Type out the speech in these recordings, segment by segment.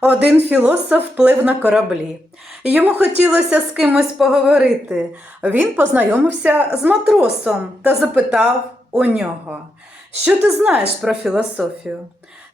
Один філософ плив на кораблі. Йому хотілося з кимось поговорити. Він познайомився з матросом та запитав у нього, що ти знаєш про філософію?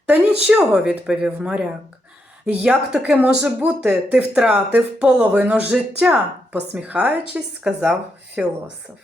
Та нічого, відповів моряк. Як таке може бути? Ти втратив половину життя, посміхаючись, сказав філософ.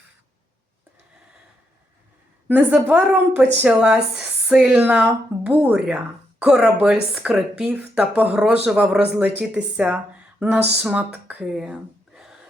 Незабаром почалась сильна буря. Корабель скрипів та погрожував розлетітися на шматки.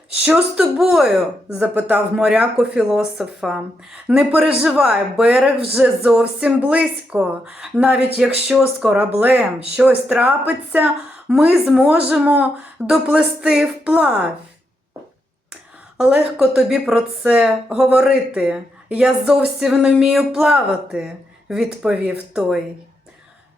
Що з тобою? запитав моряк у філософа. Не переживай, берег вже зовсім близько. Навіть якщо з кораблем щось трапиться, ми зможемо доплести вплавь. Легко тобі про це говорити. Я зовсім не вмію плавати, відповів той.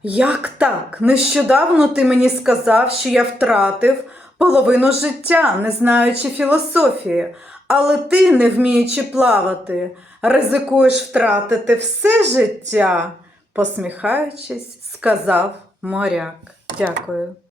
Як так? Нещодавно ти мені сказав, що я втратив половину життя, не знаючи філософії, але ти, не вміючи плавати, ризикуєш втратити все життя, посміхаючись, сказав моряк. Дякую.